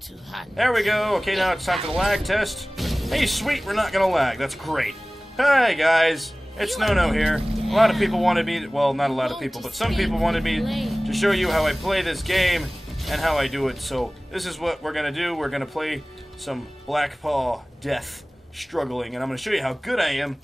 too hot. There we go. Okay, now it's time for the lag test. Hey, sweet, we're not gonna lag. That's great. Hi, guys. It's No No here. A lot of people wanted me, to, well, not a lot of people, but some people wanted me to show you how I play this game and how I do it. So, this is what we're gonna do. We're gonna play some Blackpaw Death Struggling, and I'm gonna show you how good I am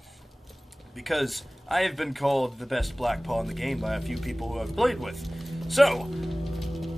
because I have been called the best Blackpaw in the game by a few people who I've played with. So,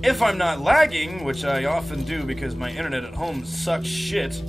if I'm not lagging, which I often do because my internet at home sucks shit,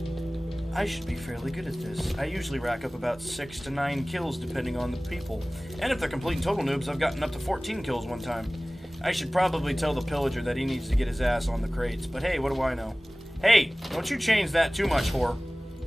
I should be fairly good at this. I usually rack up about 6 to 9 kills depending on the people. And if they're complete and total noobs, I've gotten up to 14 kills one time. I should probably tell the pillager that he needs to get his ass on the crates, but hey, what do I know? Hey, don't you change that too much, whore.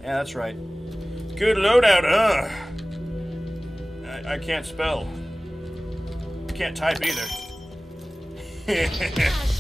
Yeah, that's right. Good loadout, huh? I, I can't spell. I can't type either.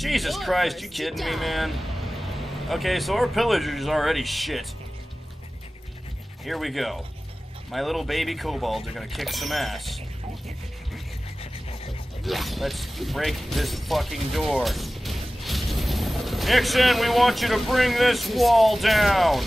Jesus Christ, you kidding me, man? Okay, so our pillager's already shit. Here we go. My little baby kobolds are gonna kick some ass. Let's break this fucking door. Nixon, we want you to bring this wall down.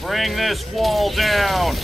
Bring this wall down.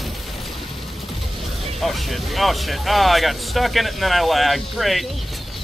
Oh shit. Oh shit. Oh, I got stuck in it and then I lagged. Great.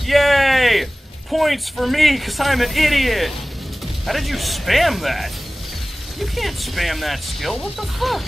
Yay! Points for me because I'm an idiot. How did you spam that? You can't spam that skill. What the fuck?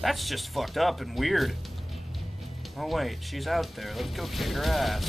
That's just fucked up and weird. Oh wait, she's out there. Let's go kick her ass.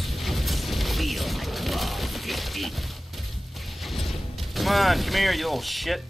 Come on, come here, you little shit.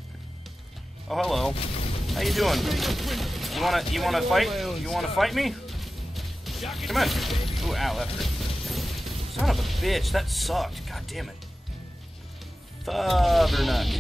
Oh hello. How you doing? You wanna you wanna fight? You wanna fight me? Come on. Ooh, ow, that hurt. Son of a bitch, that sucked. God damn it. Fubbernut.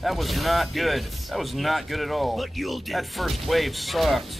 That was not good. That was not good at all. That first wave sucked.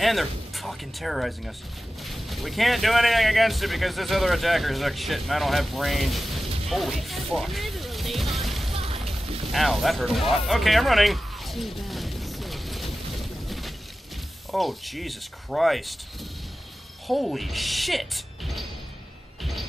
And they're fucking terrorizing us. We can't do anything against it because this other attacker is like shit and I don't have range. Holy fuck. Ow, that hurt a lot. Okay, I'm running. Oh, Jesus Christ. Holy shit.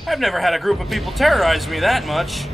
I've never had a group of people terrorize me that much.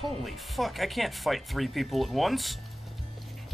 Holy fuck, I can't fight three people at once.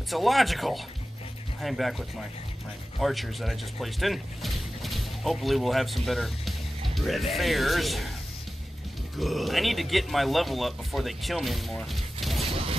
It's illogical. I'm back with my, my archers that I just placed in. Hopefully we'll have some better fares. I need to get my level up before they kill me anymore.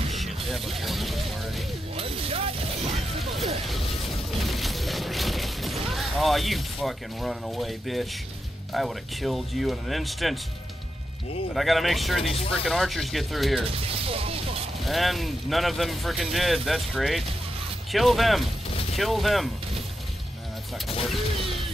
Shit, they have a already. Oh, you fucking running away, bitch. I would have killed you in an instant. But I gotta make sure these freaking archers get through here. And none of them freaking did. That's great. Kill them! Kill them! Nah, that's not gonna work.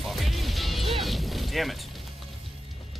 Fuck. Damn it.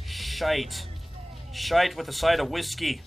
Shite. Shite with a side of whiskey.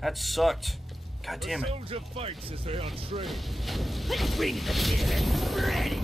That sucked. God damn it. Fights as they are trained. Bring the beer. Ready.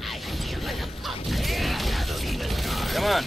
I feel like a pump. Come on.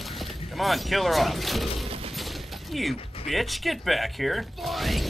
Come on, kill her off. You bitch, get back here. You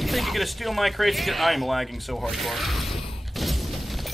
think you're gonna steal my crates? I'm lagging so hardcore.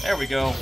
There we go.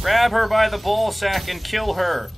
Grab her by the ball sack and kill her.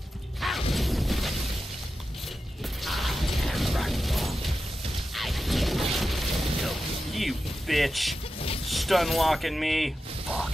You bitch. Stun locking me. Fuck.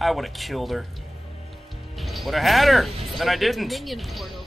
I would have killed her. Would have had her. Then I didn't. Minion portal.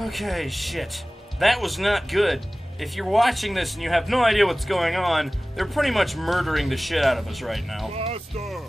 Okay, shit. That was not good. If you're watching this and you have no idea what's going on, they're pretty much murdering the shit out of us right now. Faster.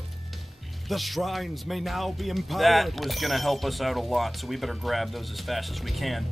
The shrines may now be empowered. That was gonna help us out a lot, so we better grab those as fast as we can.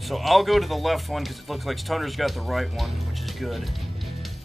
So I'll go to the left one because it looks like Stoner's got the right one, which is good.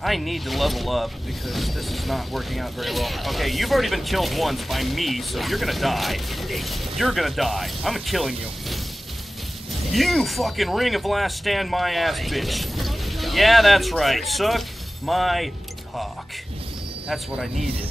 I need to level up because this is not working out very well. Okay, you've already been killed once by me, so you're gonna die. You're gonna die. I'm killing you. You fucking Ring of Last Stand my ass bitch. Yeah, that's right. Suck my cock. That's what I needed.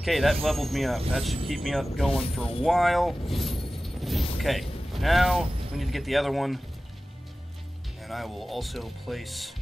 Okay, that leveled me up. That should keep me up going for a while. Okay, now we need to get the other one. And I will also place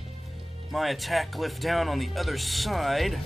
my attack lift down on the other side.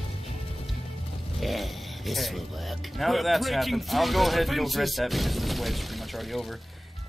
This Okay. will work. Now We're that that's happened, I'll go the ahead and go defenses. grit that because this wave's pretty much already over.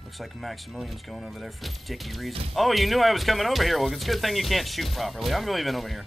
Looks like Maximilian's going over there for a dicky reason. Oh, you knew I was coming over here. Well, it's a good thing you can't shoot properly. I'm leaving over here.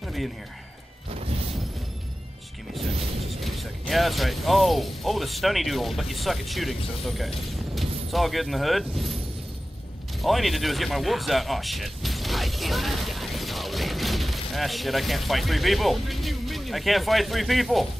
I'm gonna be in here. Just give me a second. Just give me a second. Yeah, that's right. Oh, oh, the stunny doodle. But you suck at shooting, so it's okay. It's all good in the hood. All I need to do is get my wolves out. Oh shit. Ah shit. I can't fight three people. I can't fight three people.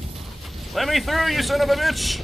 Let me through, you son of a bitch!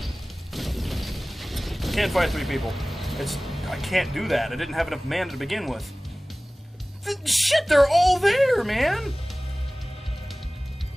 I Can't fight three people. It's I can't do that. I didn't have enough mana to begin with. Th- shit, they're all there, man.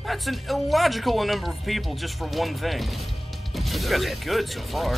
That's an illogical number of people just for one thing. These guys are good so far.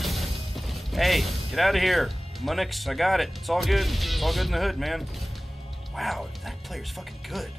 Hey, get out of here, Munix. I got it. It's all good. It's all good in the hood, man. Wow, that player's fucking good.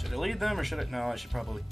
Should I lead them or should I? No, I should probably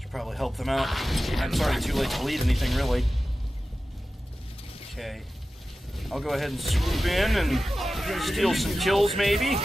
should probably help them out. I'm sorry, too late to lead anything really. Okay, I'll go ahead and swoop in and steal some kills, maybe.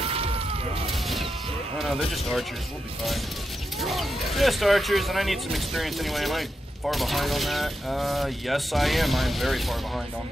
Oh no, they're just archers. We'll be fine. Just archers, and I need some experience anyway. Am I far behind on that? Uh, yes, I am. I am very far behind on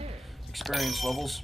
experience levels.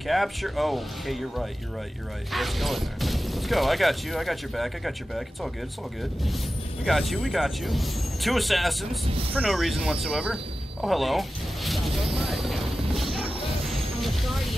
Capture. Oh, okay, you're right. You're right. You're right. Let's go in there. Let's go. I got you. I got your back. I got your back. It's all good. It's all good. We got you. We got you. Two assassins for no reason whatsoever. Oh, hello.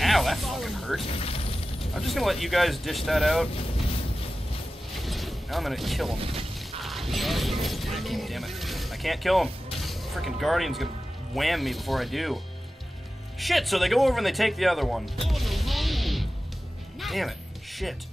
Ow, that fucking hurt. I'm just gonna let you guys dish that out. Now I'm gonna kill him. Damn it. I can't kill him. Freaking Guardian's gonna wham me before I do. Shit, so they go over and they take the other one. Damn it. Shit.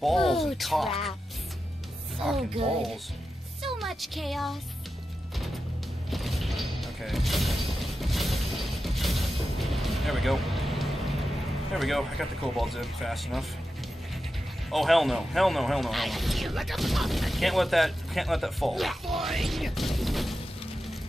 Balls oh, and cock. traps. So Fucking good. balls. So much chaos. Okay. There we go. There we go. I got the kobolds in fast enough. Oh hell no! Hell no! Hell no! Hell no! Feel like a puppet. Can't let that. Can't let that fall. Boing.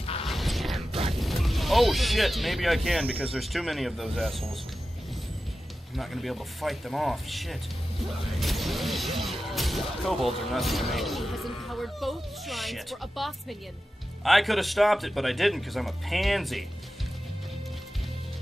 I am brought Oh shit! Maybe I can because there's too many of those assholes. I'm not gonna be able to fight them off. Shit. Kobolds are nothing to me. Has empowered both shrines Shit. for a boss minion. I could have stopped it, but I didn't because I'm a pansy.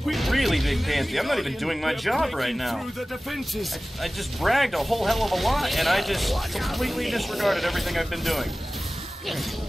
We Really big pansy. I'm not even doing my job right now. Through the defenses. I just bragged a whole hell of a lot, and I just completely disregarded everything I've been doing.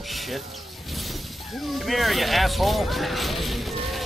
Shit. Come here, you asshole.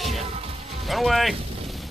Shit. Run away.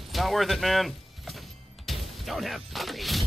It's not worth it, man. Don't have puppies.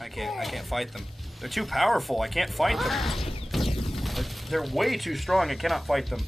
I can't. I can't fight them. They're too powerful. I can't fight them. They're, way too strong. I cannot fight them.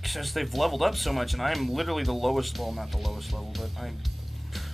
Because they've leveled up so much, and I'm literally the lowest. Well, not the lowest level, but I'm.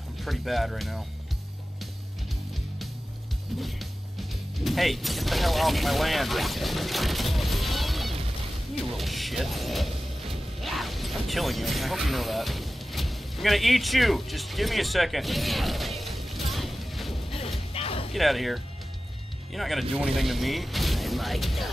I'm pretty bad right now. Hey, get the hell out of my land. You little shit. Killing you. I hope you know that. I'm gonna eat you. Just give me a second. Get out of here. You're not gonna do anything to me.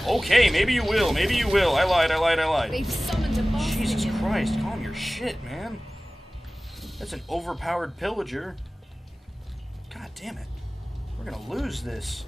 Okay, maybe you will. Maybe you will. I lied. I lied. I lied. They've summoned a boss Jesus. Christ, calm your shit, man. That's an overpowered pillager. God damn it. We're gonna lose this.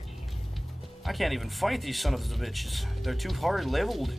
I can't even fight these son of the bitches. They're too hard leveled.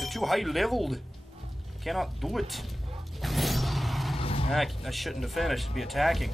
They're too high leveled. Cannot do it. I, I shouldn't have finished. Be attacking.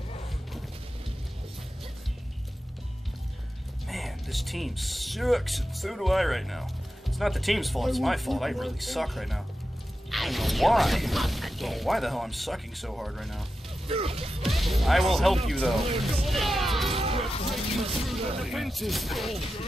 Man, this team sucks, so do I right now. It's not the team's fault, it's my fault. I really suck right now. I don't know why. I don't know why the hell I'm sucking so hard right now. I will help you though.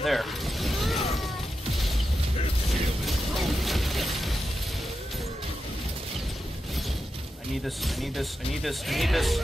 There. I need this, I need this, I need this, I need this.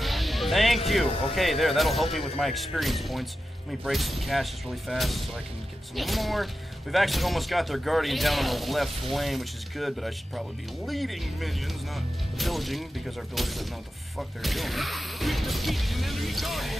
Thank you! Okay, there, that'll help me with my experience points. Let me break some caches really fast so I can get some more. We've actually almost got their guardian down on the left lane, which is good, but I should probably be leading minions, not pillaging, because our villagers don't know what the fuck they're doing.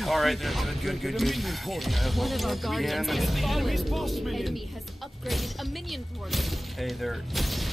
Alright, they're good, good, good, good. Okay, I have One of our guardians has fallen. boss The minion. enemy has upgraded a minion portal. Okay, they're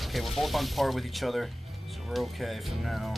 okay. We're both on par with each other, we're okay for now.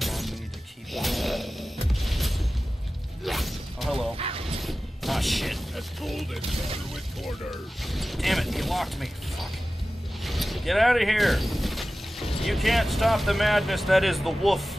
Come on, we need to keep. Oh, hello. Ah, shit. That's golden water with corners. Damn it, he locked me. Fuck. Get out of here. You can't stop the madness that is the wolf.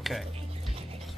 Okay.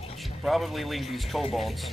We should probably leave these kobolds.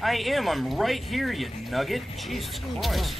I am. I'm right here, you nugget. Jesus Christ.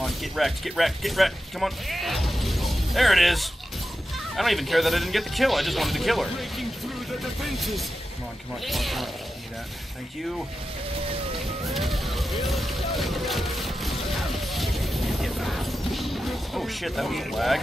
Come on, get wrecked, get wrecked, get wrecked. Come on. There it is. I don't even care that I didn't get the kill. I just wanted to kill her. Breaking through the defenses. Come on, come on, come on, come on. Give me that. Thank you. Oh shit, that was a lag.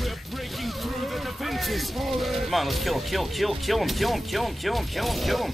We're breaking through the defenses. Come on, let's kill him, kill, kill, kill him, kill him, kill him, kill him, kill him, kill him.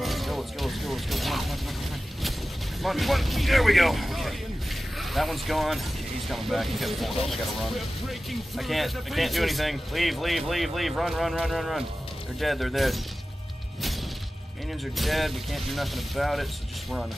Let's go, let's go, let's go, let's go. Come on, come on, come on, come on. Come on. There we go. Okay. That one's gone. Okay, he's coming back. He's got health. I gotta run. We're breaking through I can't, I can't do anything. Leave, leave, leave, leave. Run, run, run, run, run. They're dead, they're dead. Minions are dead. We can't do nothing about it, so just run.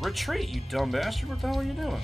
Retreat, you dumb bastard. What the hell are you doing?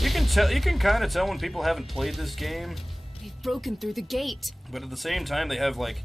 You can tell, you can kind of tell when people haven't played this game, They've broken through the gate. but at the same time, they have like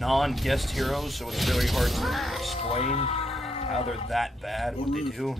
non-guest heroes, so it's very hard to explain how they're that bad, what they do.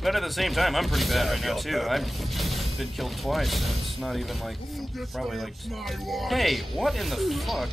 But at the same time, I'm pretty bad right now too. I've been killed twice, and it's not even like probably like. Hey, what in the fuck?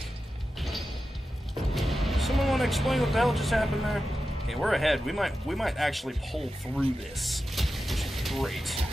Someone want to explain what the hell just happened there? Okay, we're ahead. We might we might actually pull through this. Which is great.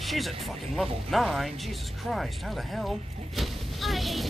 She's at fucking level nine. Jesus Christ! How the hell?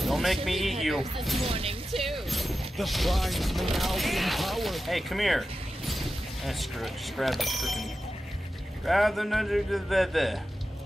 Don't make me eat you. This morning too. The now be. Hey, come here. Eh, screw it. Just grab the freaking. Grab the, the, the, the, the.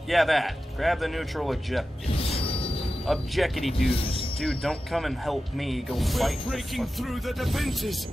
Yeah, that. Grab the neutral objectives. Objectity dudes. Dude, don't come and help me. Go fight. We're the breaking fuck- through the defenses.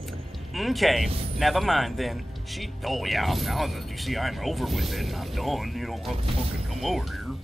Okay, never mind then. She. Oh yeah, now that you see I'm over with it and I'm done, you don't have to fucking come over here.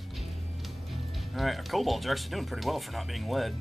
Alright, our kobolds are actually doing pretty well for not being led.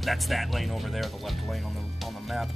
That's that lane over there, the left lane on the on the map.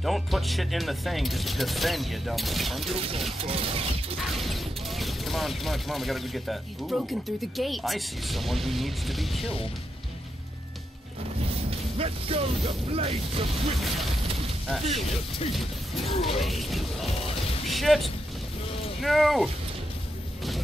Don't put shit in the thing, just defend, you dumb cunt. Come on, come on, come on, we gotta go get that. They've Ooh, broken through the gate. I see someone who needs to be killed. Let go the blades of witness. Ah, Feel shit. the teeth. Shit! No!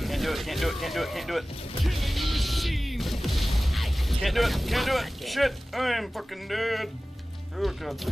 Can't do it, can't do it, can't do it, can't do it. Can't do it, can't do it! Shit! I am fucking dead! Oh god.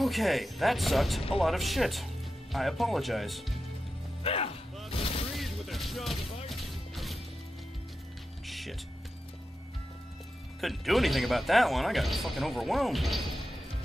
Okay, that sucked a lot of shit. I apologize. Breathe with a sharp bite. Shit. Couldn't do anything about that one. I got fucking overwhelmed.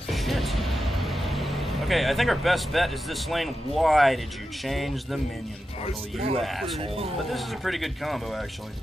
Shit. Okay, I think our best bet is this lane. Why did you change the minion portal, you asshole? But this is a pretty good combo, actually.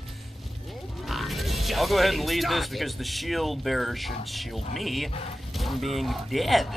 I'll go ahead and lead this because the shield bearer should shield me from being dead.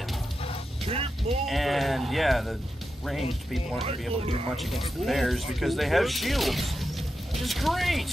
And yeah, the ranged people aren't going to be able to do much against the bears because they have shields, which is great.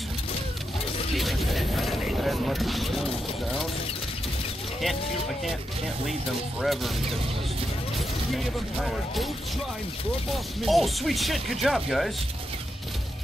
Can't keep, I can't can't lead them forever because of this. Oh, sweet shit! Good job, guys.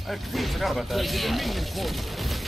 I completely forgot about that.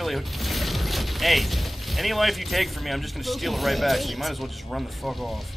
Really. Hey, any life you take from me, I'm just gonna steal it right back. So you might as well just run the fuck off.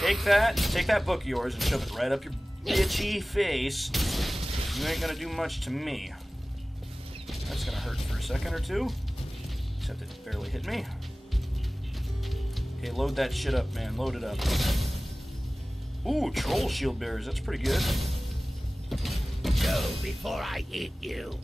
Take that, take that book of yours and shove it right up your bitchy face. You ain't gonna do much to me. That's gonna hurt for a second or two. Except it barely hit me. Okay, load that shit up, man. Load it up. Ooh, troll shield bearers. That's pretty good. Go before I eat you.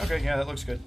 Okay, yeah, that looks good.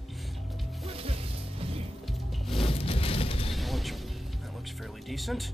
That looks, fairly decent.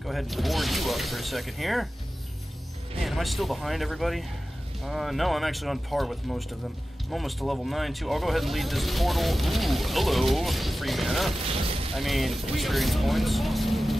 Go ahead and board you up for a second here. Man, am I still behind everybody? Uh, no, I'm actually on par with most of them. I'm almost to level 9, too. I'll go ahead and lead this portal. Ooh, hello. Free mana. I mean, experience points.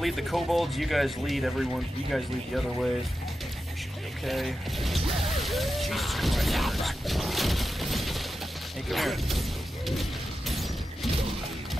Lead the kobolds, you guys lead everyone, you guys lead the other way. Should be okay. Jesus Christ. Come here.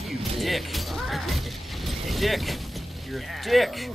You dick. Hey, Dick. You're a dick.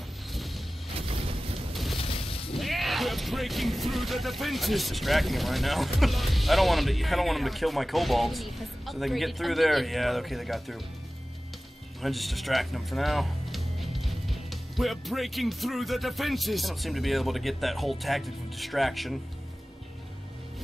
We're breaking through the defenses. Just distracting him right now. I don't want him to. I don't want him to kill my kobolds, so they can get through there. Yeah, okay, they got through. I'm just distracting them for now. We're breaking through the defenses. I don't seem to be able to get that whole tactic of distraction.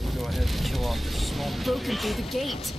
We'll go ahead and kill off this small Broken through the gate.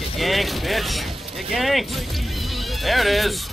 Get yanked, bitch! Get yanked! There it is!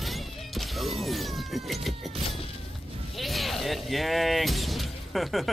Get yanked! okay,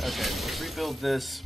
let's rebuild this.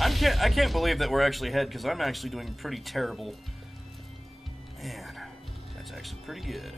I can't. I can't believe that we're actually ahead because I'm actually doing pretty terrible. Man, that's actually pretty good.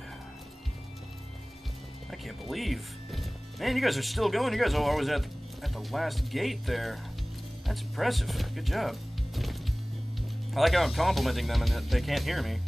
I can't believe. Man, you guys are still going. You guys are always at the, at the last gate there. That's impressive. Good job. I like how I'm complimenting them and that they can't hear me.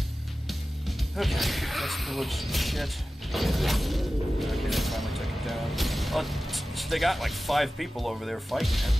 Okay, let's pillage some shit. Okay, they finally took it down. Oh, they got like five people over there fighting it.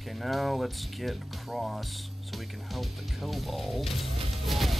Okay, now let's get across so we can help the kobolds.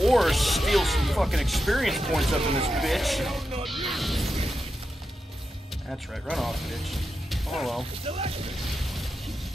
Or steal some fucking experience points up in this bitch. That's right, run off, bitch. Oh well.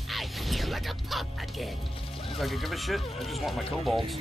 I feel like a pup again. If I could give a shit, I just want my kobolds.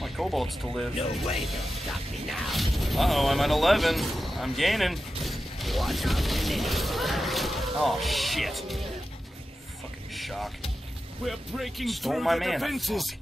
My kobolds to live. No way they'll stop me now. Uh oh, I'm at 11. I'm gaining. Watch out, Oh shit. Fucking shock. We're breaking Stole through my the mana. defenses.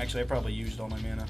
Actually, I probably used all my mana.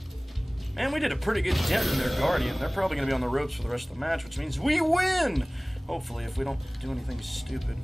Man, we did a pretty good dent in their guardian. They're probably going to be on the ropes for the rest of the match, which means we win! Hopefully, if we don't do anything stupid.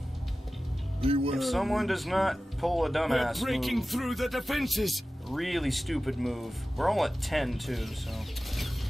Beware. If someone does not pull a dumbass We're breaking move, through the defenses. really stupid move. We're all at 10 too, so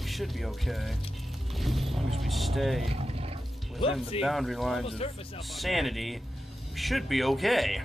we should be okay. As long as we stay within the boundary lines of sanity, we should be okay.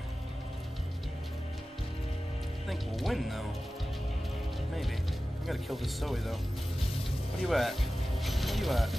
I think we'll win though. Maybe. I gotta kill this Zoey though. What are you at? Where are you at?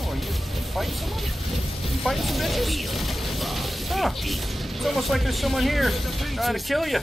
Oh, are you, you fighting someone? You fighting some bitches? Huh. It's almost like there's someone here trying to kill you.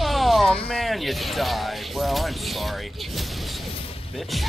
Oh man, you died. Well, I'm sorry. Bitch.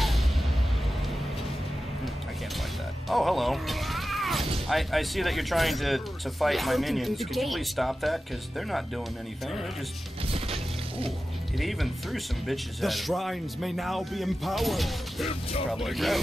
Hmm, I can't fight that. Oh, hello. I, I see that you're trying to, to fight my minions. Could you please stop that? Because they're not doing anything. They're just... Ooh, it even threw some bitches The at him. shrines may now be empowered. Probably regret.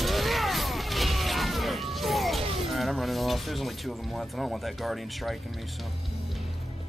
Alright, I'm running off. There's only two of them left. I don't want that guardian striking me, so...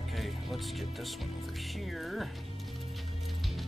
Okay, let's get this one over here.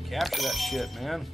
Capture that shit, man.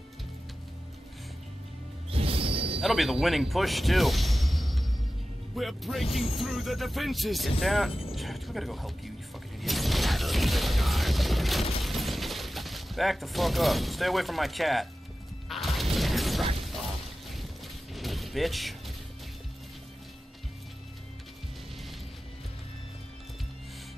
That'll be the winning push, too. We're breaking through the defenses. Get down. We gotta go help you, you fucking idiot. Back the fuck up. Stay away from my cat. Bitch.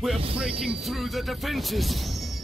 We're breaking through the defenses.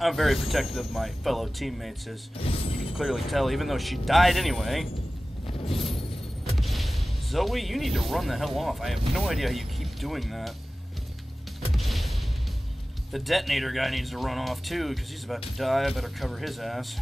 I'm very protective of my fellow teammates, as you can clearly tell, even though she died anyway. Zoey, you need to run the hell off. I have no idea how you keep doing that. The detonator guy needs to run off too, because he's about to die. I better cover his ass.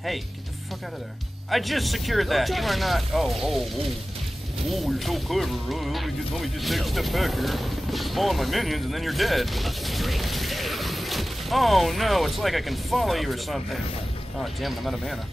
Hey, get the fuck out of there. I just secured that. You are not. Oh, oh, oh. Oh, you're so clever. Oh, let, me just, let me just take a step back here. Spawn my minions, and then you're dead. Oh no, it's like I can follow you or something. Oh damn it, I'm out of mana.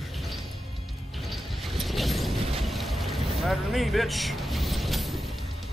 Matter to me, bitch.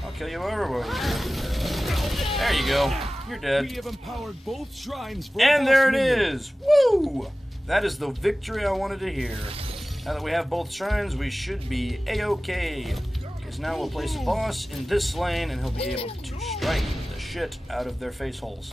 I'll kill you everywhere. There you go. You're We have empowered both shrines for And there it is. Woo! That is the victory I wanted to hear. Now that we have both shrines, we should be a-okay. Because now we'll place a boss in this lane, and he'll be able to strike the shit out of their face holes.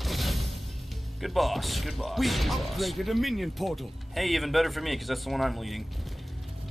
Good boss. Good boss. We Good boss. upgraded a minion portal. Hey, even better for me, because that's the one I'm leading.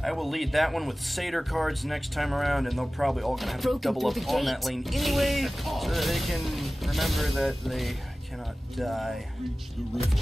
I will lead that one with Satyr cards next time around, and they're probably all gonna have to double up on that lane anyway, so that they can remember that they cannot die. Reach the river.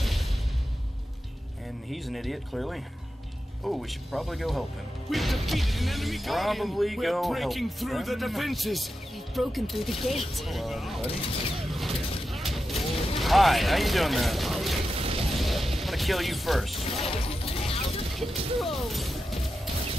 And he's an idiot, clearly. Oh, we should probably go help him. We've defeated an enemy. Probably We're go breaking help through the defenses. We've broken through the gate. Hello, everybody. Hi, how you doing there? I'm gonna kill you first.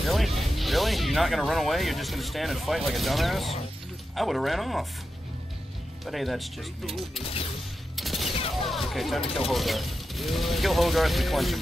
Really? Really? You're not gonna run away? You're just gonna stand and fight like a dumbass? I would have ran off. But hey, that's just me. Okay, time to kill Hogarth. Kill Hogarth and clench him.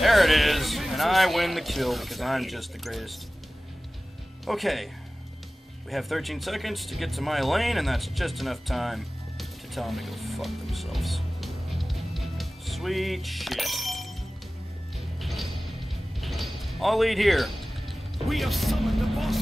There it is! And I win the kill because I'm just the greatest. Okay. We have 13 seconds to get to my lane, and that's just enough time to tell them to go fuck themselves. Sweet shit. I'll lead here. We have summoned the boss.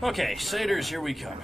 Okay, Satyrs, here we come.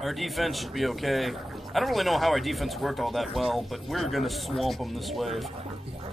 Our defense should be okay. I don't really know how our defense worked all that well, but we're gonna swamp them this wave.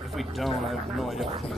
If we don't, I have no idea what we're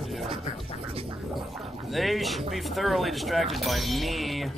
gonna do. They should be thoroughly distracted by me.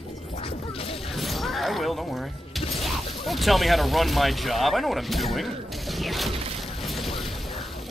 I will, don't worry. Don't tell me how to run my job. I know what I'm doing.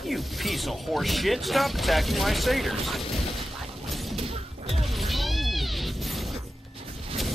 You piece of horse shit. Stop attacking my satyrs.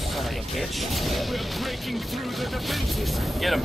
Son of a bitch. We're breaking through the defenses. Get him.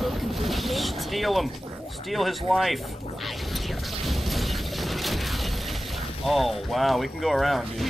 Steal him. Steal his life. Oh, wow. We can go around, dude.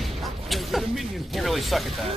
You really suck at that.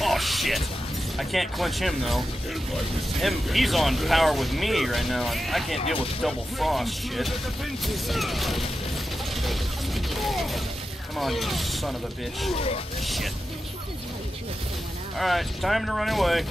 Oh, shit. I can't clinch him, though. Him, he's on power with me right now, I can't deal with double frost shit. Come on, you son of a bitch. Shit. Alright, time to run away.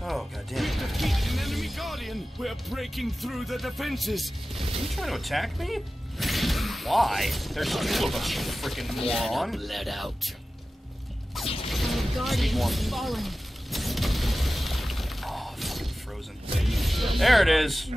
Oh, god damn it. Defeat an enemy guardian. We're breaking through the defenses. Are you trying to attack me? Why? There's two of us, you freaking moron. Let out. There it is.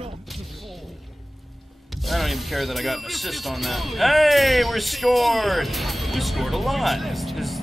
I don't even care that I got an assist on that. Hey, we're scored. We scored a lot. Is, is,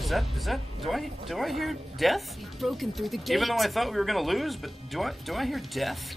is that is that? Do I do I hear death? Broken through the gate. Even though I thought we were gonna lose, but do I do I hear death?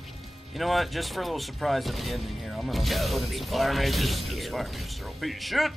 You know what? Just for a little surprise at the ending here, I'm gonna put in some fire mages. Fire mages are a piece of shit.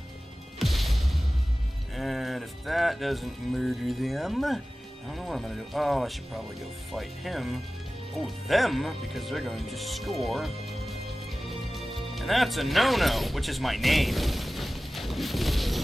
And if that doesn't murder them, I don't know what I'm gonna do. Oh, I should probably go fight him. Oh, them, because they're going to score. And that's a no-no, which is my name.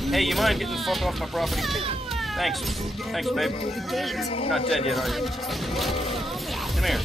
Hey, you mind getting the fuck off my property? Thanks. Thanks, babe. You're not dead yet, are you? Come here.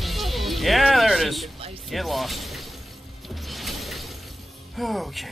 Yeah, there it is. Get lost. Okay.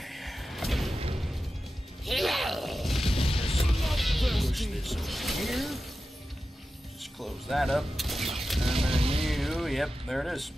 Push this over here. Just close that up. And then you, yep, there it is.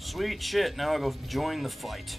Sweet shit, now I'll go join the fight.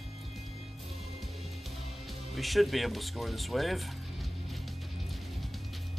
We should be able to score this wave.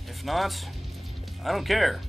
If not, I don't care.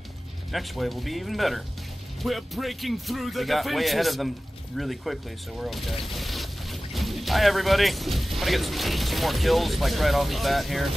Next wave will be even better. We're breaking through the We got defenses. way ahead of them really quickly, so we're okay. Hi, everybody. I'm gonna get some, some more kills, like right off the bat here.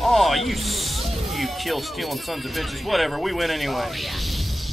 Oh, you you kill stealing sons of bitches. Whatever, we win anyway.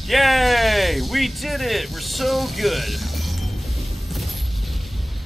Yay! We did it! We're so good.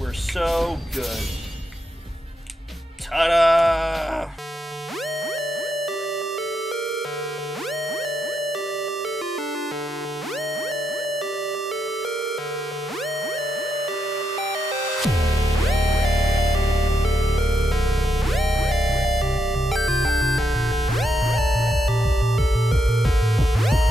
We're so good. Ta-da!